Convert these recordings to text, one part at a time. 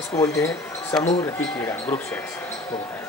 इसको बोलते हैं समूह रति क्रीड़ा ग्रुप सेक्स वो होता है।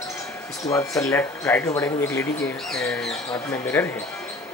इसके बाद सर लेफ़्ट राइट में बढ़ेंगे एक लेडी के हाथ में मिरर है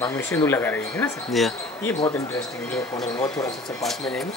में सिंदूर लगा रही है ना सर? या ये बहुत इंटरेस्टिंग है जो कोने में बहुत थोड़ा सा सर पास में जाएँगे।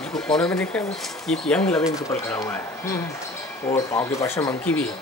बिल्कुल कोने में देख हैं वो ये एक यंग लविंग कपल खड़ा हुआ है। और पाँव के पास में मंकी भी है।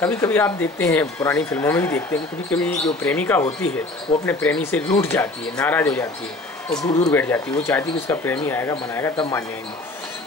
कभी कभी आप देखते हैं पुरानी फ़िल्मों में भी देखते हैं कि कभी कभी जो प्रेमिका होती है वो अपने प्रेमी से रूठ जाती है नाराज़ हो जाती है और दूर दूर बैठ जाती है। वो चाहती है कि उसका प्रेमी आएगा बनाएगा तब मान जाएँगे।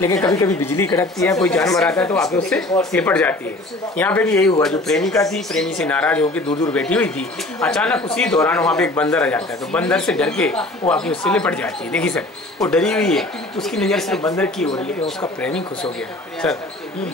लेकिन कभी कभी बिजली कड़कती है, कोई जानवर आता है तो आके उससे लिपट जाती है। यहाँ पे भी यही हुआ, जो प्रेमिका थी, प्रेमी से नाराज़ होकर दूर दूर बैठी हुई थी, अचानक उसी दौरान वहाँ पे एक बंदर आ जाता है तो बंदर से डर के वो आके उससे लिपट जाती है। देखिए सर, वो डरी हुई है, उसकी नज़र सिर्फ़ बंदर की हो रही है लेकिन उसका प्रेमी खुश हो गया। सर,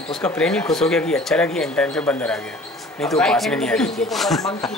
उसका प्रेमी खुश हो गया कि अच्छा लगा कि एन टाइम पे बंदर आ गया, नहीं तो पास में नहीं आ रही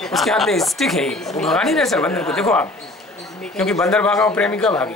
उसके हाथ में स्टिक है वो भगा नहीं रहे सर बंदर को, देखो आप, क्योंकि बंदर भागा और प्रेमिका भागी।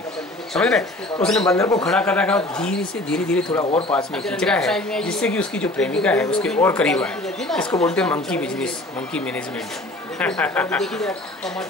समझ रहे तो उसने बंदर को खड़ा कर रखा धीरे से धीरे धीरे थोड़ा और पास में खींच रहा है जिससे कि उसकी जो प्रेमिका है उसके और करीब आए। इसको बोलते हैं मंकी बिज़नेस मंकी मैनेजमेंट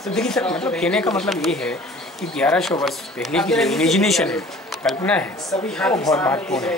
तो देखिए सर मतलब कहने का मतलब ये है कि 1100 वर्ष पहले की इमेजिनेशन है कल्पना है वो बहुत महत्वपूर्ण है।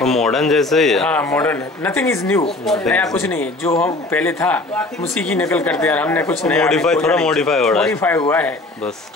तो मॉडर्न जैसे ही है। हाँ मॉडर्न है। नथिंग इज़ न्यू नया कुछ नहीं है। जो हम पहले था उसी की नकल करते हैं हमने कुछ नया Modify, थोड़ा modify हो रहा है। मॉडिफाई हुआ है। बस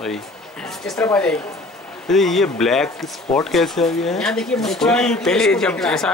वही। किस तरफ़ आ जाएगी? अरे ये ब्लैक स्पॉट कैसे आ गया है? देखिए पहले जब ऐसा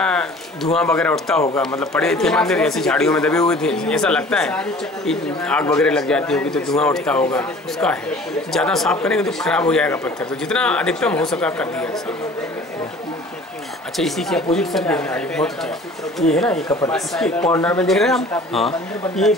धुआँ वगैरह उठता होगा मतलब पड़े थे मंदिर ऐसे झाड़ियों में दबे हुए थे ऐसा लगता है कि आग वगैरह लग जाती होगी तो धुआँ उठता होगा उसका है। ज़्यादा साफ़ करेंगे तो खराब हो जाएगा पत्थर तो जितना अधिकतम हो सका कर दिया साफ़ अच्छा इसी के अपोजिट सर बहुत अच्छा ये है ना ये कपल इसके कॉर्नर में देख रहे हैं हम? हाँ। ये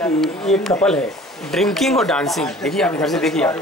ये कपल है। ड्रिंकिंग और डांसिंग देखिए आप इधर से देखिए आप।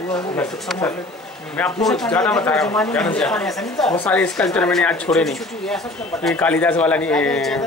मैं आपको ज़्यादा बता रहा हूँ ज़्यादा से ज़्यादा। बहुत सारे स्कल्चर मैंने आज छोड़े नहीं। ये कालिदास वाला नहीं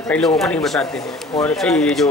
कई लोगों को नहीं बताते हैं। और कई ये जो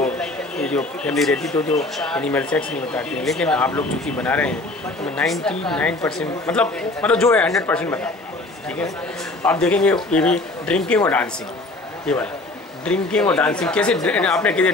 ये जो फैमिली रहती तो जो एनिमल सेक्स नहीं बताते हैं। लेकिन आप लोग चूँकि बना रहे हैं तो मैं नाइन्टी नाइन परसेंट मतलब मतलब जो है हंड्रेड परसेंट बता। ठीक है? आप देखेंगे ये भी ड्रिंकिंग और डांसिंग ये वाला। ड्रिंकिंग और डांसिंग कैसे आपने कैसे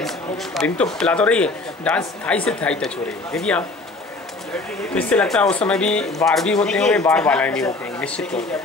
ड्रिंक तो पिला तो रही है। डांस थाई से थाई टच हो रही है। देखिए आप। तो इससे लगता है उस समय भी बार भी होते होंगे बार वालाएँ भी होते हैं निश्चित तौर पर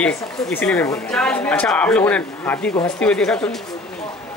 ये इसलिए मैं बोल रहा अच्छा आप लोगों ने हाथी को हँसते हुए देखा कभी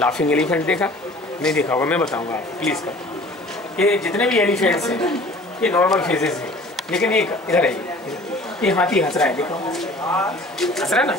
लाफिंग एलिफेंट देखा? नहीं देखा होगा मैं बताऊँगा आप प्लीज़ कर ये जितने भी एलिफेंट्स हैं ये नॉर्मल फेजेस हैं। लेकिन एक इधर है ये। ये हाथी हंस रहा है देखो। हंस रहा है ना?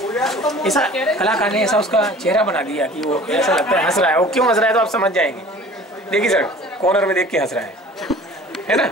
ऐसा कलाकार ने ऐसा उसका चेहरा बना दिया कि वो ऐसा लगता है हंस रहा है। वो क्यों हंस रहा है तो आप समझ जाएँगे। देखिए सर कॉर्नर में देख के हंस रहा है। है ना?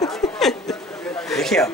देखिए आप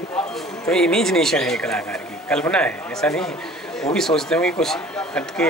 तो इमेजिनेशन है कलाकार की, कल्पना है, ऐसा नहीं है। वो भी सोचते होंगे कुछ हट के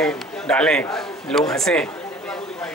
डालें, लोग हंसें,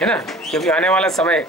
है ना? क्योंकि आने वाला समय,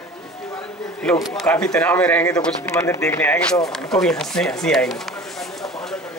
लोग काफ़ी तनाव में रहेंगे तो कुछ मंदिर देखने आएँगे तो उनको भी हंसने हँसी आएगी।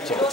चलो।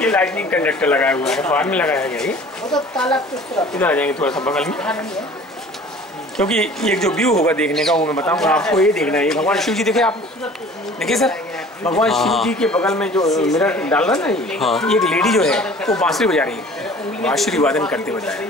ये लाइटनिंग कंडक्टर लगाया हुआ है बाद में लगाया गया ये। मतलब तालाब किस तरफ़ इधर आ जाएँगे थोड़ा सा बगल में। है क्योंकि ये जो व्यू होगा देखने का वो मैं बताऊँगा आपको ये देखना है। ये भगवान शिव जी देखे आप। देखिए सर भगवान शिव जी के बगल में जो मिरर डाल रहा है ना ये हाँ। ये एक लेडी जो है वो बांसुरी बजा रही है। बांसुरी वादन करते बजाए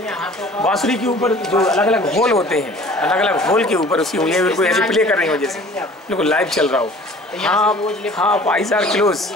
बांसुरी के ऊपर जो अलग अलग होल होते हैं अलग अलग होल के ऊपर उसकी उंगलियाँ बिल्कुल ऐसे प्ले कर रही हो जैसे बिल्कुल लाइव चल रहा हो। हाँ हाँ आर क्लोज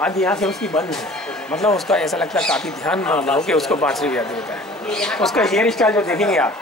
आज यहाँ से उसकी बंद है। मतलब उसका ऐसा लगता है काफ़ी ध्यान हो के उसको बांसुरी बजाते होता है। उसका हेयर स्टाइल जो देखेंगे आप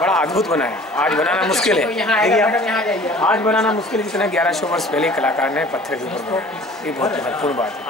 बड़ा अद्भुत बना है। आज बनाना मुश्किल है। देखिए आप आज बनाना मुश्किल है जितना ग्यारह सौ वर्ष पहले कलाकार ने पत्थर के ऊपर ये बहुत महत्वपूर्ण बात है।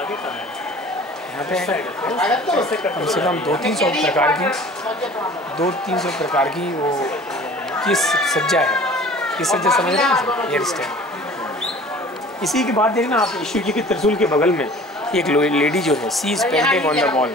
यहाँ पे कम से कम दो तीन सौ प्रकार की दो तीन सौ प्रकार की वो किस सज्जा है? किस सज्जा समझ रहे हैं? हेयर स्टाइल इसी की बात देखना आप शिव जी के त्रिशूल के बगल में एक लेडी जो है she is painting on the wall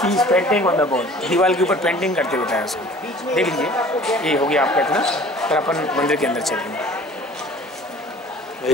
she is painting on the wall दीवार के ऊपर पेंटिंग करते बताया उसको। देख लीजिए ये हो गया आपका इतना फिर अपन मंदिर के अंदर चलेंगे।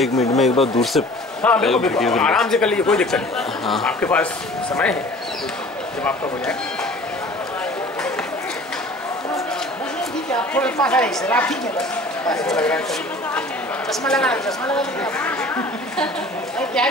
एक मिनट में एक बार दूर से हाँ बिल्कुल आराम से कर लीजिए कोई दिक्कत नहीं। हाँ। आपके पास समय है जब आपका हो जाए। आप थोड़ा पास आ सर। आप ठीक है? बस। बस लग रहा है चश्मा लगा चश्मा लगा क्या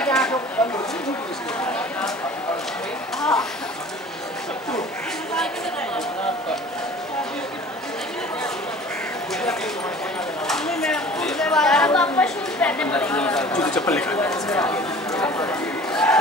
चप्पल लिखा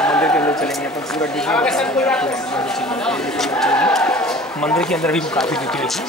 मंदिर के अंदर चलेंगे अपन, पूरा डिटेल मंदिर के अंदर भी काफ़ी डिटेल्स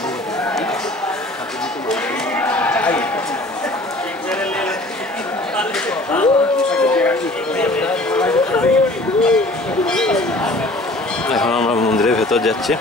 এখন আমরা মন্দিরের ভেতর যাচ্ছি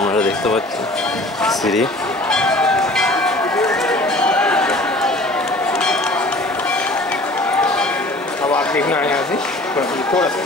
আমরা দেখতে পাচ্ছি সিঁড়ি अब आप देखना है यहाँ से थोड़ा सा थोड़ा सा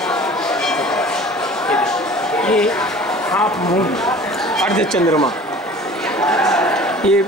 ये देखो। ये हाफ मून अर्ध चंद्रमा ये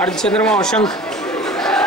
अर्ध चंद्रमा और शंख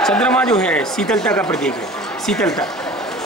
चंद्रमा जो है शीतलता का प्रतीक है शीतलता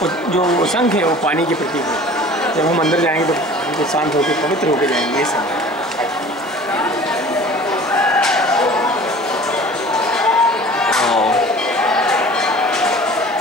और जो वो शंख है वो पानी के प्रतीक है जब हम अंदर जाएंगे तो शांत होकर पवित्र होकर जाएँगे ये सब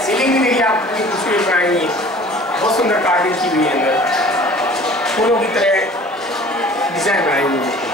सीलिंग भी देखिए आप कितनी खूबसूरत बनाई है बहुत सुंदर कार्विंग की हुई है अंदर फूलों की तरह डिज़ाइन बनाई हुई है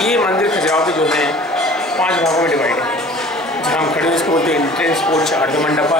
ये मंदिर खजुराहो के जो है पाँच भागों में डिवाइड है जहाँ हम खड़े हैं उसको बोलते हैं एंट्रेंस पोर्च अर्धमंडपा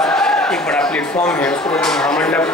एक बड़ा प्लेटफॉर्म है उसको बोलते हैं महामंडप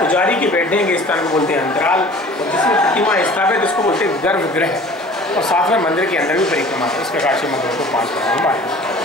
पुजारी के बैठने के स्थान को बोलते हैं अंतराल, और जिसमें प्रतिमा स्थापित उसको बोलते हैं गर्भगृह और साथ में मंदिर के अंदर भी परिक्रमा है इस प्रकार से मंदिर को पाँच भागों में बांटा है।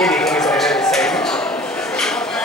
ये देखेंगे थोड़ा सा इस साइड में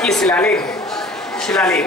ये शिलालेख है शिलालेख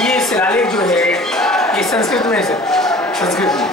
ये शिलालेख जो है ये संस्कृत में संस्कृत में।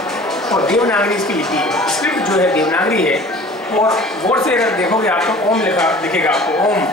और देवनागरी इसकी लिपि है। स्क्रिप्ट जो है देवनागरी है। और गौर से अगर देखोगे आप तो ओम लिखा, दिखेगा आपको, ओम।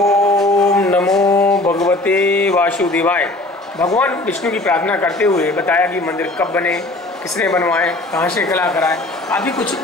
ओम नमो भगवते वासुदेवाय। भगवान विष्णु की प्रार्थना करते हुए बताया कि मंदिर कब बने, किसने बनवाए, कहाँ से कला कराए काफ़ी कुछ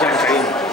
जानकारी है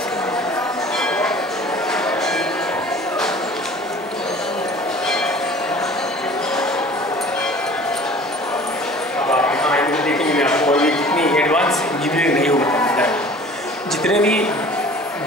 मैं आपको और भी कितनी एडवांस इंजीनियरिंग नहीं हो पता है जितने भी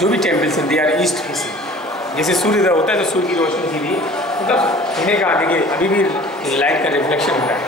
जो भी टेम्पल्स हैं दे आर ईस्ट फेसिंग जैसे सूर्योदय होता है तो सूर्य की रोशनी सीधी मतलब कहने का देखिए अभी भी लाइट का रिफ्लेक्शन हो रहा है।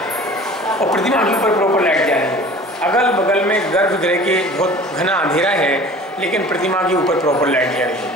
और प्रतिमा के ऊपर प्रॉपर लाइट जा रही है। अगल बगल में गर्भगृह के बहुत घना अंधेरा है, लेकिन प्रतिमा के ऊपर प्रॉपर लाइट जा रही है।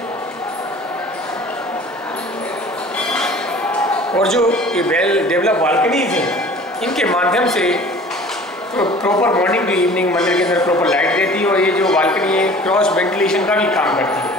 और जो ये वेल डेवलप बालकनीज हैं, इनके माध्यम से प्रॉपर मॉर्निंग टू इवनिंग मंदिर के अंदर प्रॉपर लाइट देती है और ये जो बालकनी है क्रॉस वेंटिलेशन का भी काम करती है।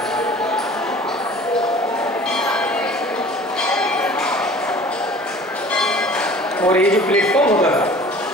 और ये जो प्लेटफॉर्म होता था,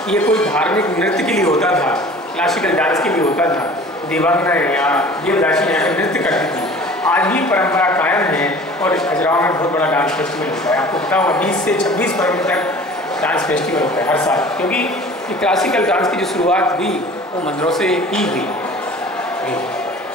ये कोई धार्मिक नृत्य के लिए होता था क्लासिकल डांस के लिए होता था देवांगनाएँ या देवदासी यहाँ पे नृत्य करती थी। आज भी परंपरा कायम है और इस खजुराहो में बहुत बड़ा डांस फेस्टिवल होता है। आपको पता होगा, बीस से छब्बीस फरवरी तक डांस फेस्टिवल होता है हर साल, क्योंकि ये क्लासिकल डांस की जो शुरुआत हुई, वो मंदिरों से ही हुई।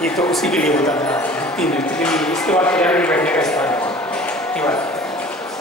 ये तो उसी के लिए होता था, भक्ति नृत्य के लिए इसके बाद पुजारी के बैठने का स्थान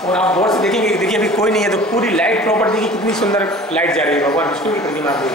और आप गौर से देखेंगे देखिए, अभी कोई नहीं है तो पूरी लाइट प्रॉपर देखिए, कितनी सुंदर लाइट जा रही है। भगवान विष्णु की प्रतिमा को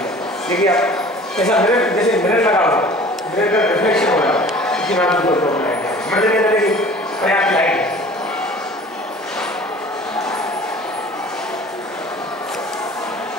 देखिए आप, जैसा मिरर जैसे मिरर लगा हुआ मिरर का रिफ्लेक्शन हो रहा है को प्रॉपर लाइट है। के पर्याप्त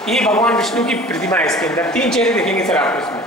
ये भगवान विष्णु की प्रतिमा है इसके अंदर। तीन चेहरे देखेंगे सर आप इसमें।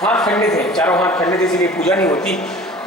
हाथ खंडित है चारों हाथ खंडित इसलिए पूजा नहीं होती।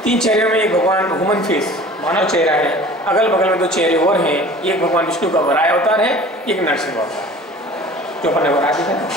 तीन चेहरे में एक भगवान ह्यूमन फेस मानव चेहरा है। अगल बगल में दो चेहरे और हैं। एक भगवान विष्णु का वराय अवतार है एक नरसिंह अवतार जो अपने ने वराय देखा था।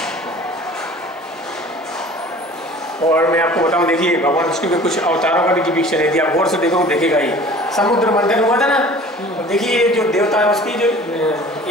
और मैं आपको बताऊँ देखिए भगवान विष्णु के कुछ अवतारों का भी डिपिक्शन है। आप गौर से देखो देखेगा ही। समुद्र मंथन हुआ था ना? देखिए ये जो देवता है उसकी जो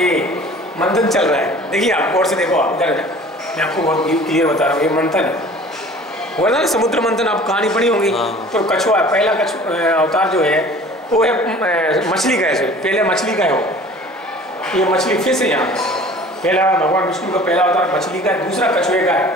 ये मंथन चल रहा है। देखिए आप गौर से देखो आप इधर मैं आपको बहुत क्लियर बता रहा हूँ ये मंथन है। हुआ था ना समुद्र मंथन आप कहानी पढ़ी होंगी। हाँ। तो कछुआ पहला कछु अवतार जो है वो है मछली का है पहले मछली का है वो। ये मछली फ़िश है यहाँ। पहला भगवान विष्णु का पहला अवतार मछली का है दूसरा कछुए का है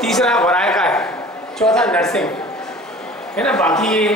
तीसरा वराय का है चौथा नरसिंह। है ना बाकी ये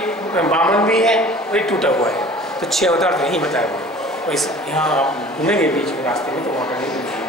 बामन भी है और ये टूटा हुआ है। तो छः अवतार तो नहीं बताया हुआ। और इस यहाँ आप घूमेंगे बीच में रास्ते में तो वहाँ पर नहीं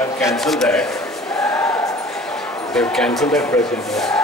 have that. They've cancelled that present.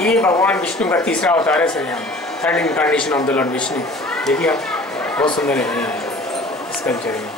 ये भगवान विष्णु का तीसरा अवतार है यहाँ। Third incarnation of the lord Vishnu देखिए आप, बहुत सुंदर है इस कल्चर में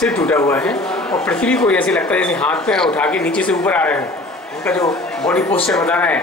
सिर टूटा हुआ है और पृथ्वी को ऐसे लगता है जैसे हाथ पे उठा के नीचे से ऊपर आ रहे हैं। उनका जो बॉडी पोस्चर बता रहा है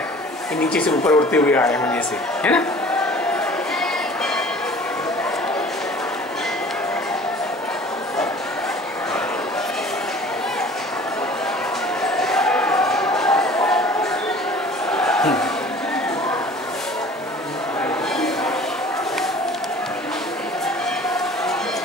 कि नीचे से ऊपर उड़ते हुए आ रहे हैं जैसे है ना?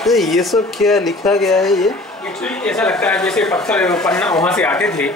ए, ये सब क्या लिखा गया है ये? एक्चुअली ऐसा लगता है जैसे पत्थर पन्ना वहाँ से आते थे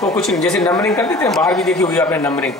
तो कुछ जैसे नंबरिंग करते थे बाहर भी देखी होगी आपने नंबरिंग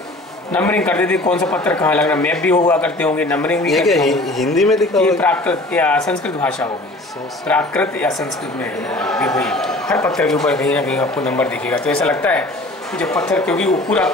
नंबरिंग करते थे कौन सा पत्थर कहाँ लगना मैप भी हुआ करते होंगे नंबरिंग भी करते होंगे। हिंदी में लिखा ये प्राकृत या संस्कृत भाषा होगी प्राकृत या संस्कृत में भी हुई। हर पत्थर के ऊपर कहीं ना कहीं आपको नंबर दिखेगा। तो ऐसा लगता है कि जब पत्थर क्योंकि वो पूरा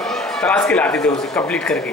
तराश के लाते थे उसे कंप्लीट करके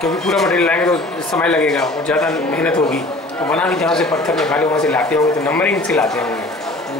क्योंकि पूरा मटेरियल लाएँगे तो समय लगेगा और ज़्यादा मेहनत होगी। तो बना के जहाँ से पत्थर निकाले वहाँ से लाते होंगे तो नंबरिंग से लाते होंगे।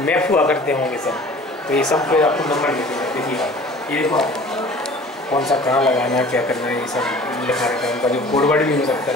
मैप हुआ करते होंगे सब। तो ये सब पे आपको नंबर मिलेगा देखिएगा ये देखो कौन सा कहाँ लगाना है क्या करना है ये सब लिखा रहता है। उनका जो कोड वर्ड भी हो सकता है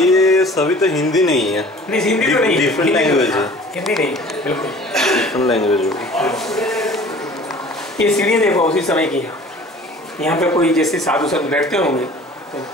ये सभी तो हिंदी नहीं है। नहीं हिंदी तो नहीं नहीं। language है। हिंदी नहीं बिल्कुल। डिफरेंट लैंग्वेज ये सीढ़ी देखो उसी समय की है। यहाँ पे कोई जैसे साधु संत बैठते होंगे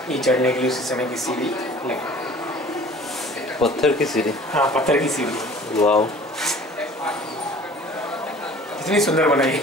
ये चढ़ने के लिए उसी समय की सीढ़ी लगी। पत्थर की सीढ़ी? हाँ पत्थर की सीढ़ी। वाओ। इतनी सुंदर बनाई।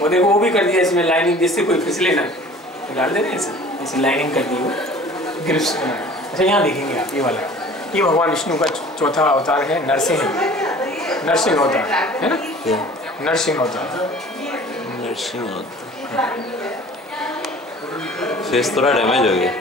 वो देखो वो भी कर दिया इसमें लाइनिंग जिससे कोई फिसले ना। तो डाल देना ऐसे ऐसे लाइनिंग कर दी वो। ग्रिप्स अच्छा यहाँ देखेंगे आप ये वाला। ये भगवान विष्णु का चौथा अवतार है नरसिंह। नरसिंह अवतार है ना? क्या नरसिंह अवतार। नर्सिंग फेस थोड़ा डैमेज हो गया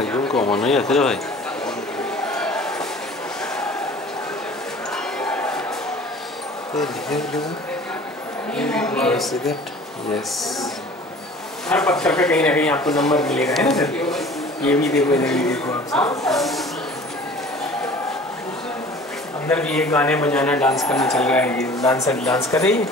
एकदम कॉमन ही आते भाई यस हर पत्थर का कहीं ना कहीं आपको नंबर मिलेगा है ना सर ये भी देखो ये भी देखो आप अंदर भी ये गाने बजाना डांस करना चल रहा है। ये डांसर डांस कर रही है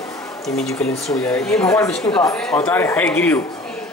ये म्यूजिकल इंस्ट्रूमेंट जा रहा है। ये भगवान विष्णु का अवतार है ग्रीव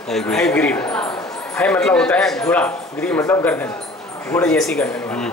है ग्रीव है मतलब होता है घोड़ा। ग्रीव मतलब गर्दन। घोड़े जैसी गर्दन।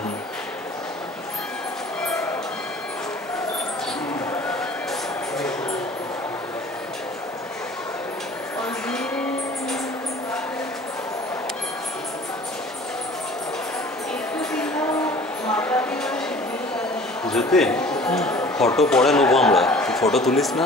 ফটো পরে নেব আমরা। তুই ফটো তুলিস না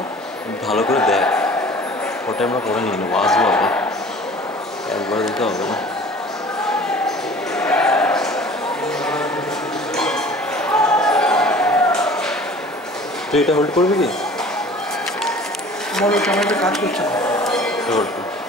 ভালো করে দেখ। ফটো আমরা পরে নিয়ে নেব আসব আবার। একবার দিতে হবে না। তুই এটা হোল্ড করবি কি? কাজ করছে। হোল্ড কর।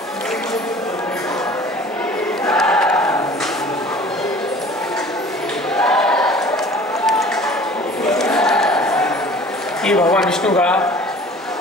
ये भगवान विष्णु का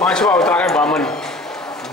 पांचवा अवतार है बामन,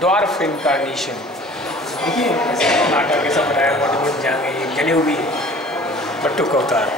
द्वार्फ इनकारनेशन देखिए नाटक के सब बनाया मोटे जाएँगे ये जनेऊ भी है बट्टुक अवतार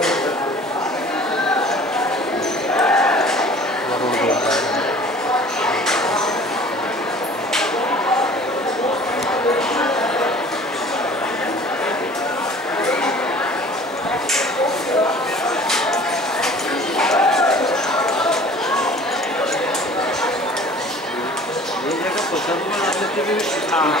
हाँ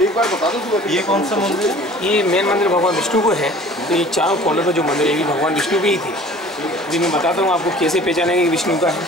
एक बार बता दो तू ये कौन सा मंदिर है? ये मेन मंदिर भगवान विष्णु को है। तो ये चारों कोनों पे जो मंदिर है ये भगवान विष्णु के ही थे। अभी मैं बताता हूँ आपको कैसे पहचानेंगे कि विष्णु का है।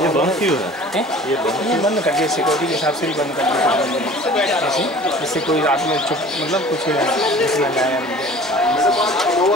ये बंद क्यों है? ये बंद कर दिया सिक्योरिटी के हिसाब से भी बंद कर दिया। ऐसे? जिससे कोई रात में चुप मतलब कुछ जाए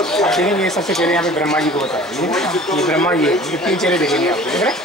देखेंगे ये सबसे पहले यहाँ पे ब्रह्मा जी को बताया। ये ये ब्रह्मा जी है ये तीन चेहरे देखेंगे आप देख रहे हैं?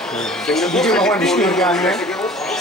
ये जो भगवान विष्णु के अंदर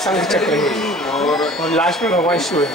संघ चक्र है और लास्ट में भगवान शिव है।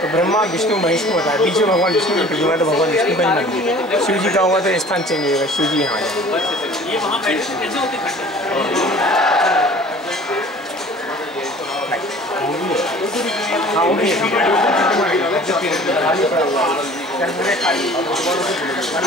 तो ब्रह्मा विष्णु महेश को बताया बीच में भगवान विष्णु की प्रतिमा तो भगवान विष्णु का ही मंदिर शिव जी का होगा तो स्थान चेंज होगा शिव जी यहाँ हाँ वो भी है हुआ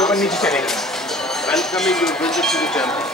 और नीचे चलेंगे welcoming your visit to the temple.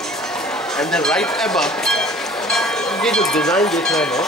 And then right above, ये जो डिज़ाइन देख रहे हो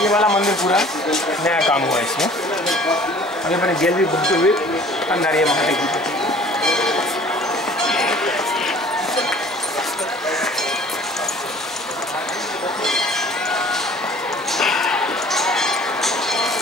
ये वाला मंदिर पूरा नया काम हुआ इसमें। अभी अपने गैलरी घूमते हुए अंदर ये महादेव की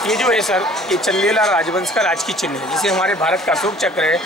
ये जो है सर, ये चंदेला राजवंश का राजकीय चिन्ह है, जिसे हमारे भारत का अशोक चक्र है,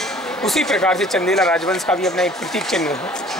उसी प्रकार से चंदेला राजवंश का भी अपना एक प्रतीक चिन्ह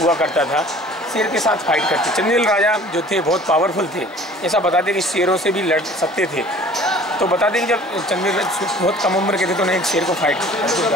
हुआ करता था। शेर के साथ फाइट करते। चंदेल राजा जो थे बहुत पावरफुल थे। ऐसा बताते कि शेरों से भी लड़ सकते थे। तो बताते कि जब चंदेल बहुत कम उम्र के थे तो उन्हें एक शेर को फाइट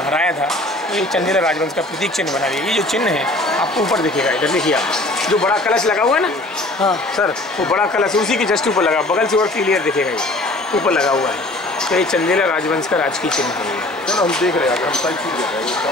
हराया था। तो ये चंदेला राजवंश का प्रतीक चिन्ह बना दिया। ये जो चिन्ह है आपको ऊपर दिखेगा इधर देखिए आप। जो बड़ा कलश लगा हुआ है ना? हाँ। सर वो बड़ा कलश उसी के जस्ट ऊपर लगा। बगल से और क्लियर दिखेगा ये। ऊपर लगा हुआ है। तो ये चंदेला राजवंश का राजकीय चिन्ह है। हम देख रहे हैं अगर हम साइड सीन देख रहे हैं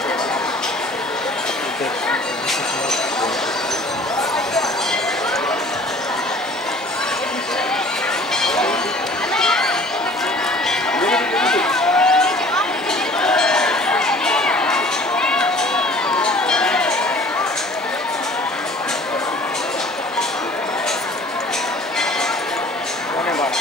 धन्यवाद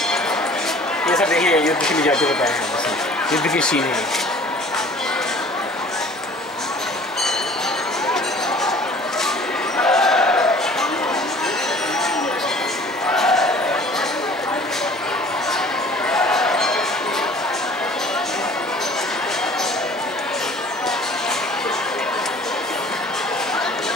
ये सब देखिए युद्ध के लिए जाते बताए हैं इसमें। युद्ध की सीन है ये।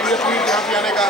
आइए प्लीज़ यहाँ आने का।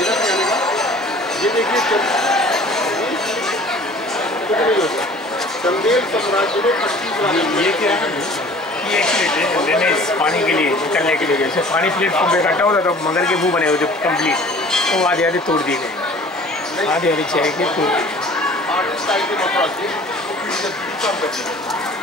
इधर आने का। ये देखिए चल- चंदेल साम्राज्य में पच्चीस ये क्या है? ये पानी के लिए निकलने के लिए जैसे पानी प्लेटफॉर्म पे इकट्ठा होता तो मगर के मुँह बने हुए थे कंप्लीट वो आधे आधे तोड़ दिए गए। आधे आधे चेहरे के तोड़ दिए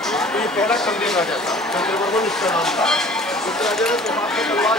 तो ये पहला चंदेल राजा था। चंद्रवर्मन इसका नाम था। उस राजा ने तलवार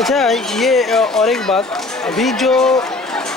अच्छा ये और एक बात। अभी जो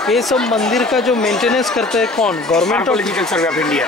ये सब मंदिर का जो मेंटेनेंस करते हैं कौन? Government of archaeological survey of India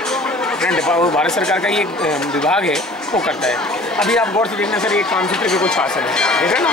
वो भारत सरकार का ये विभाग है वो करता है। अभी आप गौर से देखना सर ये कामसूत्र के कुछ आसन है। देख रहे हैं ना?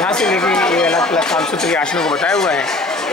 यहाँ से लेके ये अलग अलग कामसूत्र के आसनों को बताया हुआ है।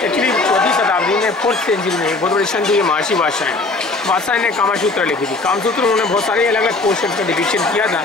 एक्चुअली चौथी शताब्दी में फोर्थ सेंचुरी में बहुत बड़े संत ये महर्षि बादशाह बादशाह ने कामासूत्र लिखी थी। कामसूत्र उन्होंने बहुत सारे अलग अलग पोस्टर्स का डिपिक्शन किया था।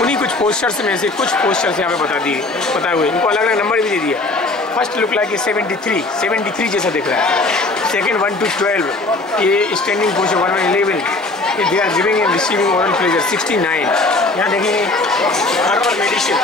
उन्हीं कुछ पोस्टर्स में से कुछ पोस्टर्स यहाँ पे बता दिए, बताए हुए इनको अलग अलग नंबर भी दे दिया। First look like seventy three seventy three जैसा दिख रहा है। सेकेंड वन टू ट्वेल्व ये standing poster one one eleven they are giving and receiving oral sixty nine यहाँ देखेंगे हर्बल मेडिसिन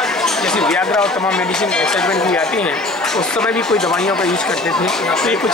जैसे व्याग्रा और तमाम मेडिसिन एक्साइटमेंट की आती हैं, उस समय भी कोई दवाइयों का यूज़ करते थे। तो ये कुछ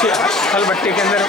फल बट्टे के अंदर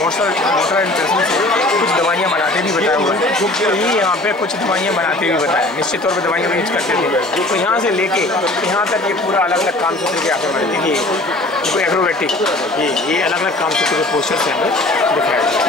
मोटर मोटर एंड से कुछ दवाइयाँ बनाते भी बताया हुआ है। तो यहाँ पे कुछ दवाइयाँ बनाते भी बताया निश्चित तौर पर दवाइयों का यूज़ करते थे। तो यहाँ से लेके, यहाँ तक ये पूरा अलग अलग काम सूत्र के आगे बढ़ते देखिए कोई एग्रोबैटिक ये ये अलग अलग काम सूत्र के पोस्टर्स हैं। हमें दिखाया गया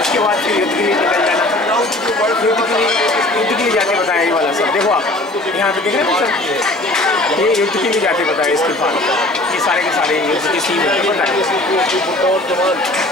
उसके बाद फिर युद्ध के लिए युद्ध के लिए जाते बताया ये वाला सब। देखो आप, यहाँ पे देख रहे हैं सर ये युद्ध के लिए जाते बताया इसके बाद। ये सारे के सारे युद्ध के सीन है बताए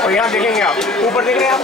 और यहाँ देखेंगे आप, ऊपर देख रहे हैं आप?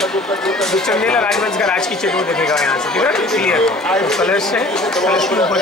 जो चंदेला राजवंश का राज की वो दिखेगा यहाँ से, देख रहे क्लियर कलश है, कलश के ऊपर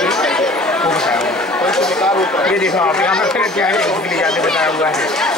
वो ये देखो आप, यहाँ पर फिर क्या है युद्ध के लिए जाते बताया हुआ है।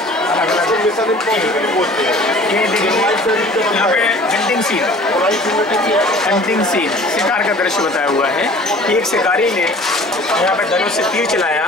हंटिंग सीन शिकार का दृश्य बताया हुआ है कि एक शिकारी ने यहाँ पे धनुष से तीर चलाया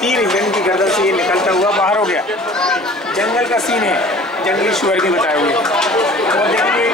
तीर हिरण की गर्दन से ये निकलता हुआ बाहर हो गया जंगल का सीन है जंगली शुअर भी बताए हुए। और देखिए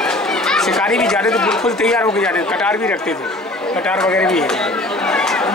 शिकारी भी जाते तो बिल्कुल तैयार होकर जाते थे कटार भी रखते थे कटार वगैरह भी है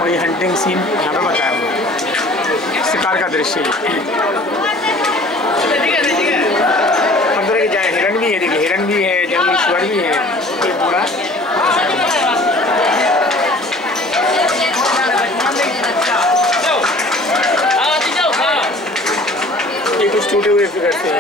और ये हंटिंग सीन यहाँ पे बताया हुआ है शिकार का दृश्य है अंदर के जाए हिरन भी है देखिए हिरन भी है जंगली शुअर भी है ये पूरा ये कुछ टूटे हुए फिगर थे।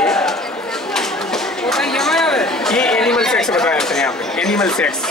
ये एनिमल सेक्स बताया था यहाँ पे एनिमल सेक्स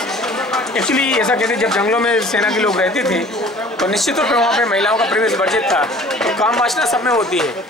एक्चुअली ऐसा कहते जब जंगलों में सेना के लोग रहते थे तो निश्चित तौर पर वहाँ पे महिलाओं का प्रवेश वर्जित था। तो काम वासना सब में होती है।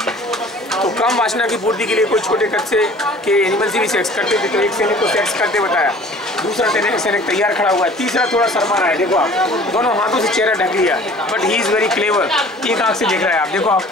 तो काम वासना की पूर्ति के लिए कोई छोटे कच्चे के एनिमल से भी सेक्स करते थे। तो एक सैनिक को सेक्स करते बताया। दूसरा सैनिक सैनिक तैयार खड़ा हुआ। है तीसरा थोड़ा शर्मा रहा है। देखो आप दोनों हाथों से चेहरा ढक लिया। But he is very clever एक आँख से देख रहा है आप। देखो आप।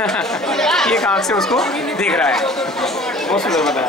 एक आँख से उसको देख रहा है। बहुत सुंदर बताया।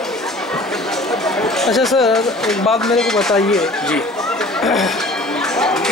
अच्छा सर एक बात मेरे को बताइए। जी।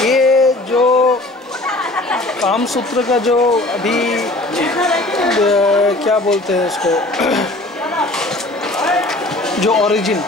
ये जो काम सूत्र का जो अभी क्या बोलते हैं उसको? जो ओरिजिन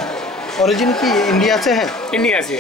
ओरिजिन की इंडिया से है? इंडिया से।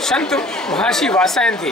संत महर्षि वासायन थे।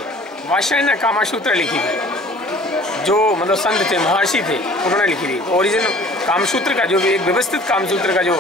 वासायन ने कामासूत्र लिखी थी। जो मतलब संत थे, महर्षि थे, उन्होंने लिखी थी। ओरिजिन कामसूत्र का जो एक व्यवस्थित कामसूत्र का जो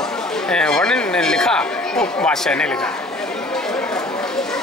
वर्णन लिखा, वो बादशाह ने लिखा।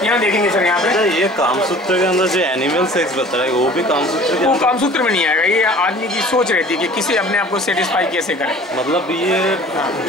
यहाँ देखेंगे सर यहाँ पे। अच्छा ये कामसूत्र के अंदर जो एनिमल सेक्स बता रहा है वो भी कामसूत्र के वो कामसूत्र में नहीं आएगा ये आदमी की सोच रहती है कि किसी अपने आप को सेटिस्फाई कैसे करे। मतलब ये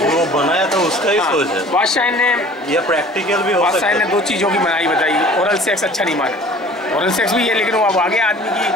जो बनाया था उसका ही सोच है। बादशाह ने या प्रैक्टिकल भी बादशाह ने दो चीज़ों की बनाई बताई ओरल सेक्स अच्छा नहीं माना। ओरल सेक्स भी है लेकिन वो अब आगे आदमी की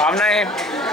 भावनाएँ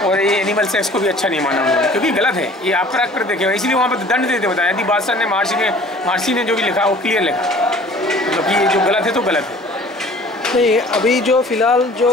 और ये एनिमल सेक्स को भी अच्छा नहीं माना उन्होंने क्योंकि गलत है ये अपराकृत है इसलिए वहाँ पर दंड देते बताया यदि बादशाह ने महर्षि ने महर्षि ने जो भी लिखा वो क्लियर लिखा। मतलब कि ये जो गलत है तो गलत है। नहीं अभी जो फ़िलहाल जो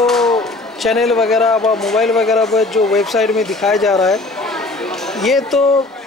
चैनल वगैरह व मोबाइल वगैरह पर जो वेबसाइट में दिखाया जा रहा है ये तो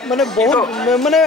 मैंने बहुत मैंने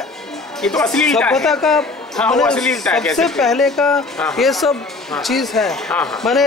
ये तो असली सभ्यता का हाँ, मैंने है, सबसे पहले का हाँ, ये सब हाँ। चीज़ है। हाँ, हाँ। मैंने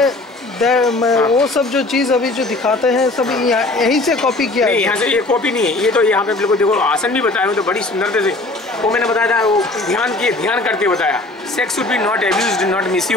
वो सब जो चीज़ अभी जो दिखाते हैं सब यहाँ- यहीं से कॉपी किया नहीं है। यहाँ से ये कॉपी नहीं है। ये तो यहाँ पे बिल्कुल देखो आसन भी बताया हुए तो बड़ी सुंदरता से। वो मैंने बताया था वो ध्यान किए ध्यान करते बताया। Sex should be not abuse not miss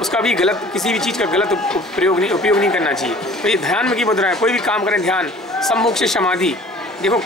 उसका भी गलत किसी भी चीज़ का गलत प्रयोग नहीं उपयोग नहीं करना चाहिए। तो ये ध्यान में की मुद्रा है? कोई भी काम करें ध्यान सम्मुख से समाधि। देखो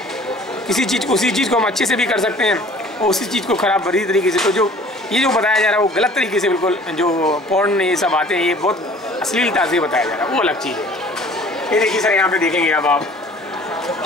किसी चीज़ उसी चीज़ को हम अच्छे से भी कर सकते हैं और उसी चीज़ को खराब बुरी तरीके से। तो जो ये जो बताया जा रहा है वो गलत तरीके से बिल्कुल जो पौर्ण ये सब आते हैं ये बहुत अश्लीलता से बताया जा रहा है, वो अलग चीज़ है। ये देखिए सर, यहाँ पे देखेंगे अब आप।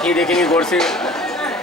ये देखेंगे गौर से।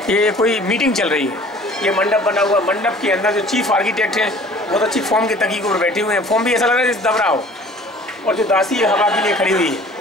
ये कोई मीटिंग चल रही है। ये मंडप बना हुआ, मंडप के अंदर जो चीफ आर्किटेक्ट हैं, बहुत अच्छी फॉर्म के तकी ऊपर बैठे हुए हैं। फॉर्म भी ऐसा लग रहा है जैसे दबरा हो और जो दासी हवा के लिए खड़ी हुई है।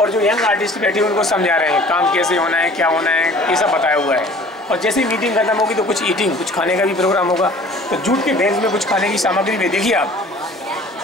और जो यंग आर्टिस्ट बैठे हुए उनको समझा रहे हैं, काम कैसे होना है, क्या होना है, ये सब बताया हुआ है। और जैसे ही मीटिंग खत्म होगी तो कुछ ईटिंग कुछ खाने का भी प्रोग्राम होगा। तो जूट के बेंच में कुछ खाने की सामग्री भी देखिए आप।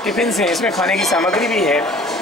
टिफ़िन हैं इसमें खाने की सामग्री भी है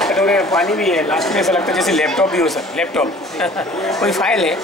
कटोरे में पानी भी है लास्ट में ऐसा लगता है जैसे लैपटॉप भी हो सक लैपटॉप। कोई फ़ाइल है?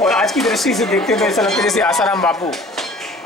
और आज की दृष्टि से देखते हैं तो ऐसा लगता है जैसे आसाराम बापू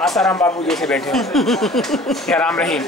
आसाराम बापू जैसे बैठे हो या राम रहीम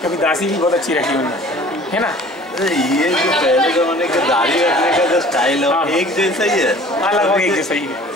क्योंकि दासी भी बहुत अच्छी रखी उन्होंने है ना? ये जो पहले जमाने का दाढ़ी रखने का जो स्टाइल है हाँ। एक जैसा ही है। हाँ लगभग एक जैसा ही है।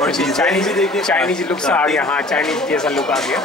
और चाइनीज़ भी देखिए चाइनीज़ लुक सा आ गया। हाँ चाइनीज़ जैसा लुक आ गया।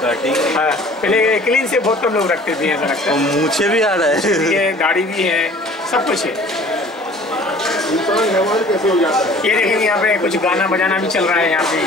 हाँ पहले क्लीन से बहुत कम लोग रखते थे ऐसा लगता है। मूछे भी आ रहा है दाढ़ी भी है सब कुछ है। कैसे हो जाता है ये देखेंगे यहाँ पे कुछ गाना बजाना भी चल रहा है यहाँ पे।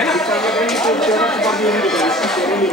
है ना?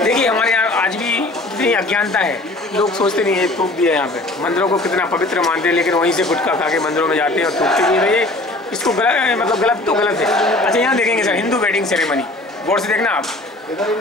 देखिए हमारे यहाँ आज भी इतनी अज्ञानता है। लोग सोचते नहीं है थूक दिया यहाँ पे। मंदिरों को कितना पवित्र मानते हैं लेकिन वहीं से गुटखा खा के मंदिरों में जाते हैं और थूकते भी हैं। इसको गलत मतलब गलत तो गलत है। अच्छा यहाँ देखेंगे सर, हिंदू वेडिंग सेरेमनी। गौर से देखना आप।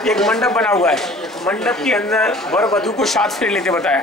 एक मंडप बना हुआ है। मंडप के अंदर वर वधु को साथ फिर लेते बताया।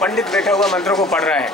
पंडित बैठा हुआ मंत्रों को पढ़ रहा है।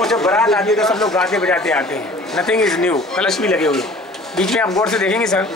और जब बरात आती है तो सब लोग गाते बजाते आते हैं। नथिंग इज़ न्यू कलश भी लगे हुए हैं। बीच में आप गौर से देखेंगे सर,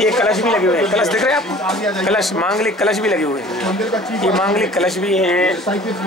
ये कलश भी लगे हुए हैं। कलश दिख रहे हैं आपको? कलश, मांगलिक कलश भी लगे हुए हैं। ये मांगलिक कलश भी है।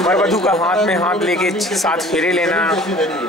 वर वधु का हाथ में हाथ लेके साथ फेरे लेना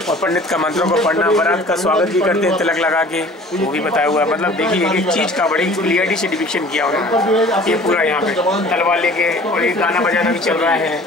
और पंडित का मंत्रों को पढ़ना, बारात का स्वागत भी करते हैं तिलक लगा के, वो भी बताया हुआ है। मतलब देखिए, एक एक चीज़ का बड़ी क्लियरिटी से डिपिक्शन किया उन्होंने। ये पूरा यहाँ पे तलवार लेके और ये गाना बजाना भी चल रहा है।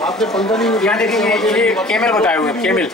यहाँ देखेंगे ये केमल बताए हुए हैं, केमल।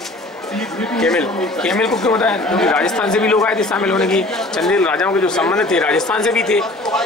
केमिल केमिल को क्यों बताया? क्योंकि राजस्थान से भी लोग आए थे शामिल होने की। चंदेल राजाओं के जो संबंध थे, राजस्थान से भी थे।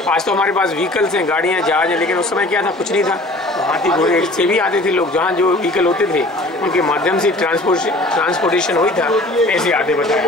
आज तो हमारे पास व्हीकल्स हैं, गाड़ियाँ, जहाज़ हैं, लेकिन उस समय क्या था? कुछ नहीं था। तो हाथी घोड़े से भी आते थे लोग। जहाँ जो व्हीकल होते थे, उनके माध्यम से ट्रांसपोर्ट ट्रांसपोर्टेशन हुई था। ऐसे आते बताए।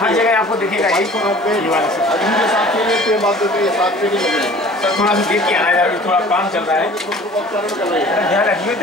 हर जगह आपको दिखेगा थोड़ा सा देख के आना थोड़ा काम चल रहा है। ध्यान रखिए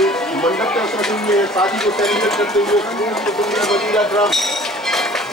तो मंडप का सजेंगे शादी को सेलिब्रेट करते हुए फूल कुटुंबिया वजीरा ड्रम।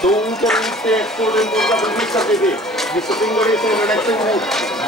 दो ऊँचे से एक्सपोर्ट इम्पोर्ट का बिज़नेस करते थे ये सतिंगड़े से रिलैक्सिंग हो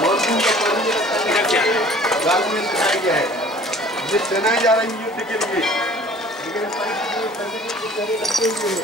मॉनसून का पानी गार्ड में दिखाया गया है। ये सेनाएँ जा रही युद्ध के लिए। लेकिन में हैं है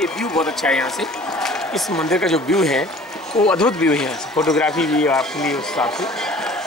ये व्यू बहुत अच्छा है यहाँ से। इस मंदिर का जो व्यू है वो अद्भुत व्यू है से फोटोग्राफी भी आपके उस हिसाब से।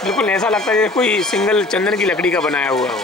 बिल्कुल, ऐसा लगता है जैसे कोई सिंगल चंदन की लकड़ी का बनाया हुआ हो।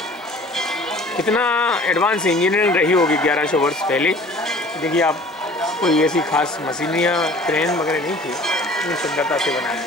कितना एडवांस इंजीनियरिंग रही होगी 1100 वर्ष पहले। देखिए, आप कोई ऐसी खास मशीनियाँ ट्रेन वगैरह नहीं थी, इतनी सुंदरता से बनाया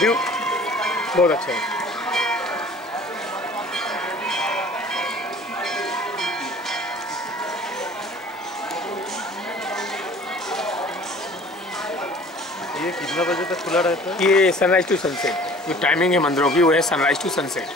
व्यू बहुत अच्छा है। कितना बजे तक खुला रहता है? ये सनराइज टू सनसेट जो टाइमिंग है मंदिरों की वो है सनराइज टू सनसेट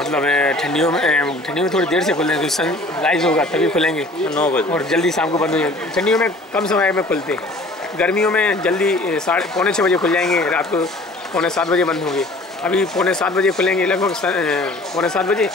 मतलब ठंडियों में ठंडियों में थोड़ी देर से खुलने हैं सनराइज होगा तभी खुलेंगे। नौ बजे। और जल्दी शाम को बंद हो जाएँगे। ठंडियों में कम समय में खुलते हैं। गर्मियों में जल्दी साढ़े पौने छः बजे खुल जाएँगे रात को पौने सात बजे बंद होंगे। अभी पौने सात बजे खुलेंगे लगभग पौने सात बजे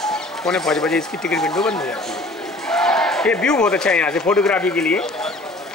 पौने पाँच बजे इसकी टिकट विंडो बंद हो जाती है। ये व्यू बहुत अच्छा है यहाँ से फोटोग्राफी के लिए।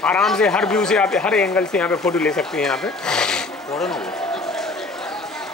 आराम से हर व्यू से आप हर एंगल से यहाँ पे फ़ोटो ले सकते हैं यहाँ पे।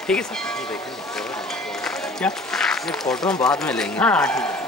ठीक है सर। क्या? ये फ़ोटो हम बाद में लेंगे। हाँ ठीक है।